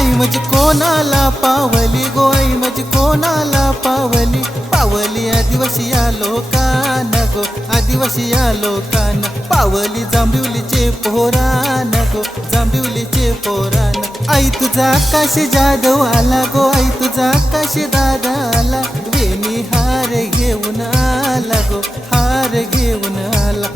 आई म्हणजे कोणाला पावली गो आई म्हणजे कोणाला पावली? पावली आदिवासी या लोकांना गो आदिवासी या लोकांना. पावली जांभिवलीचे पोरान गो जांभिवलीचे पोरान. आई तुझा आकाश जाधव आला गो आई तुझा आकाश दादा आला वेणी हार घेऊन आला गो हार घेऊन आला.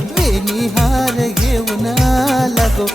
वेणी हार घेऊन आला गो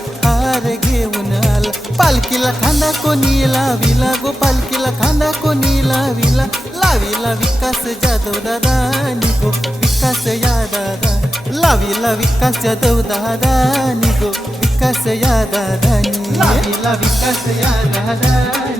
पालखीला खांदा कोणी लाविला गोपालकीला खांदा कोणी लाविला. लाविला विकास जाधव दादा निघो विकास या दादा. लाविला विकास जाधव दादा निघो विकास या दादा लाविला विकास या दादा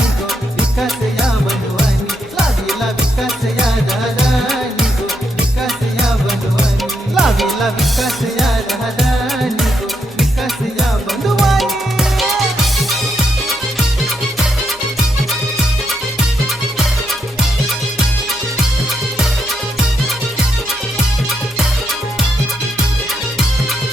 निगो विकास या बंधुवानी लाविला विकास या दादा निघो विकास या बंधुवानी लाविला विकास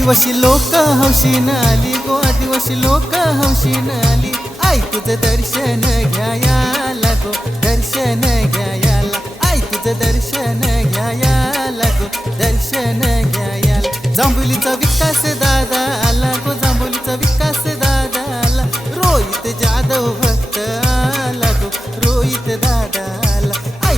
आदिवासी लोक हौशीन आली गो आदिवासी लोक हौशीन आली. आई तुझं दर्शन घ्यायला गो दर्शन घ्यायला. आई तुझं दर्शन घ्यायला गो दर्शन घ्यायला. जांभुलीचा विकास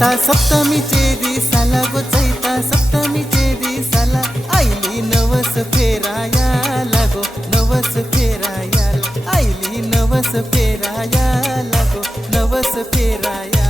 चैता सप्तमीचे दिसाला गो चैता सप्तमीचे दिसाला आईली नवस फेराया लागो नवस फेराया आईली नवस फेराया लागो नवस फेराया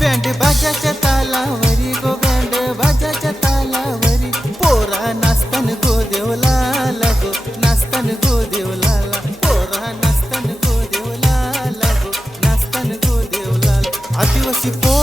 बँड बाजाच्या तालावरी गो बँड बाजाच्या तालावरी पोरा नाचतान गो देवला लागो नाचतान गो देव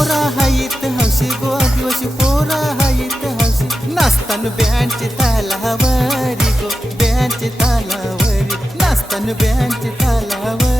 पोरा हाईत हौशी गो आदिवासी पोरा हाईत हौशी नाचतान बँडची तालावरी गो बँडची तालावरी नाचतान बँडची तालावरी.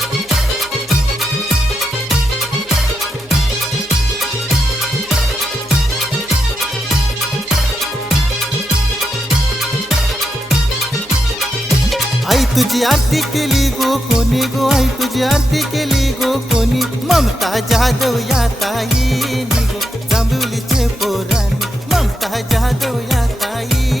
तुझी आरती केली गो कोणी गो? आई तुझी आरती केली गो कोणी? ममता जाधव या ताई गो. जांभिवलीचे पोराणी ममता जाधव या ताई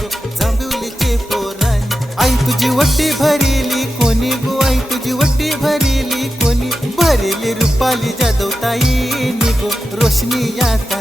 गो. जांभिवलीचे पोराणी आई तुझी वट्टी भरिली कोणी गो? आई तुझी वट्टी भरिली कोणी? भरेली रुपाली जाधव ताई गो. रोशनी या ताई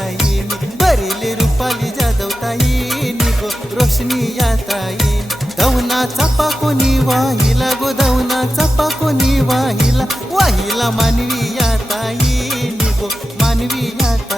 चापा कोणी वाहिला गोदावना चापा कोणी वाहिला. वाहिला मानवी या ताई गो मानवी या ताई